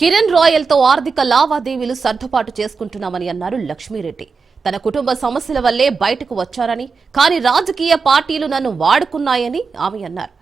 కిరణ్ రాయల్తో ఆర్థిక లావాదేవీలు సర్దుబాటు చేసుకుంటున్నామని అన్నారు లక్ష్మీరెడ్డి. తన కుటుంబ సమస్యల వల్లే బయటకు వచ్చారని కానీ రాజకీయ పార్టీలు నన్ను వాడుకున్నాయని ఆమె అన్నారు.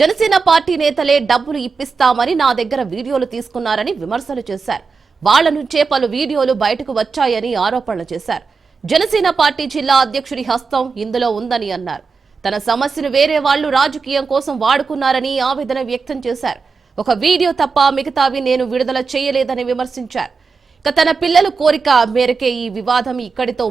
జనసేన పార్టీ నేతలే డబ్బులు ఇప్పిస్తామని నా దగ్గర వీడియోలు తీసుకున్నారని విమర్శలు చేశారు. వాళ్ళ నుంచే పలు వీడియోలు బయటకు వచ్చాయని ఆరోపణలు చేశారు. జనసేన పార్టీ జిల్లా అధ్యక్షుడి హస్తం ఇందులో ఉందని అన్నారు. తన సమస్యను వేరే వాళ్ళు రాజకీయం కోసం వాడుకున్నారని ఆవేదన వ్యక్తం చేశారు. ఒక వీడియో తప్ప మిగతావి నేను విడుదల చేయలేదని విమర్శించారు. ఇక తన పిల్లల కోరిక మేరకే ఈ వివాదం ఇక్కడితో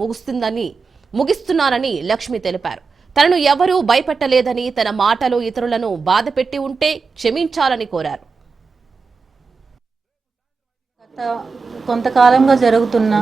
ముగుస్తుందని ముగిస్తున్నానని లక్ష్మి తెలిపారు. తనను ఎవరూ భయపెట్టలేదని తన మాటలు ఇతరులను బాధపెట్టి ఉంటే క్షమించాలని కోరారు. గత కొంతకాలంగా జరుగుతున్న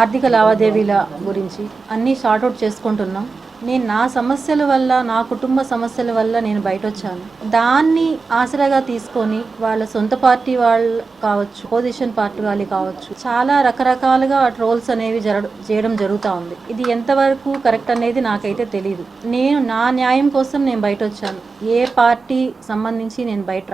ఆర్థిక లావాదేవీల గురించి అన్నీ షార్ట్అవుట్ చేసుకుంటున్నాం. నేను నా సమస్యల వల్ల నా కుటుంబ సమస్యల వల్ల నేను బయట వచ్చాను దాన్ని ఆసరాగా తీసుకొని వాళ్ళ సొంత పార్టీ వాళ్ళు కావచ్చు అపోజిషన్ పార్టీ వాళ్ళు కావచ్చు చాలా రకరకాలుగా ట్రోల్స్ అనేవి జర చేయడం జరుగుతూ ఉంది. ఇది ఎంతవరకు కరెక్ట్ అనేది నాకైతే తెలియదు నేను నా న్యాయం కోసం నేను బయట వచ్చాను ఏ పార్టీ సంబంధించి నేను బయట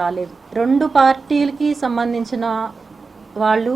రాలేదు. రెండు పార్టీలకి సంబంధించిన వాళ్ళు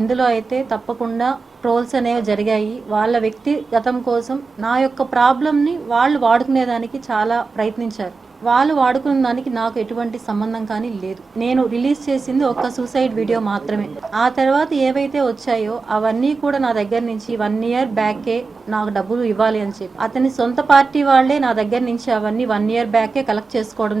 ఇందులో అయితే తప్పకుండా ట్రోల్స్ అనేవి జరిగాయి. వాళ్ళ వ్యక్తిగతం కోసం నా యొక్క ప్రాబ్లమ్ని వాళ్ళు వాడుకునేదానికి చాలా ప్రయత్నించారు. వాళ్ళు వాడుకున్న దానికి నాకు ఎటువంటి సంబంధం కానీ లేదు. నేను రిలీజ్ చేసింది ఒక్క సూసైడ్ వీడియో మాత్రమే. ఆ తర్వాత ఏవైతే వచ్చాయో అవన్నీ కూడా నా దగ్గర నుంచి వన్ ఇయర్ బ్యాకే నాకు డబ్బులు ఇవ్వాలి అని చెప్పి. అతని సొంత పార్టీ వాళ్ళే నా దగ్గర నుంచి అవన్నీ వన్ ఇయర్ బ్యాకే కలెక్ట్ చేసుకోవడం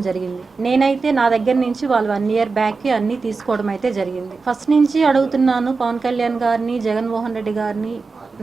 జరిగింది. నేనైతే నా దగ్గర నుంచి వాళ్ళు వన్ ఇయర్ బ్యాకే అన్ని తీసుకోవడం అయితే జరిగింది. ఫస్ట్ నుంచి అడుగుతున్నాను పవన్ కళ్యాణ్ గారిని జగన్మోహన్ రెడ్డి గారిని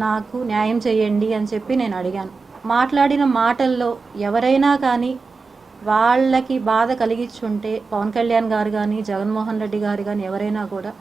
నాకు న్యాయం చేయండి అని చెప్పి నేను అడిగాను. మాట్లాడిన మాటల్లో ఎవరైనా కానీ వాళ్ళకి బాధ కలిగించుంటే పవన్ కళ్యాణ్ గారు కానీ జగన్మోహన్ రెడ్డి గారు కానీ ఎవరైనా కూడా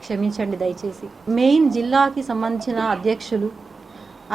క్షమించండి దయచేసి. మెయిన్ జిల్లాకి సంబంధించిన అధ్యక్షులు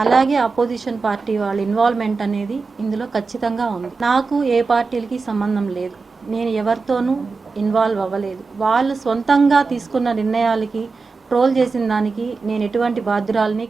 అలాగే అపోజిషన్ పార్టీ వాళ్ళ ఇన్వాల్వ్మెంట్ అనేది ఇందులో ఖచ్చితంగా ఉంది. నాకు ఏ పార్టీలకి సంబంధం లేదు. నేను ఎవరితోనూ ఇన్వాల్వ్ అవ్వలేదు. వాళ్ళు సొంతంగా తీసుకున్న నిర్ణయాలకి ట్రోల్ చేసిన దానికి నేను ఎటువంటి బాధ్యురాలని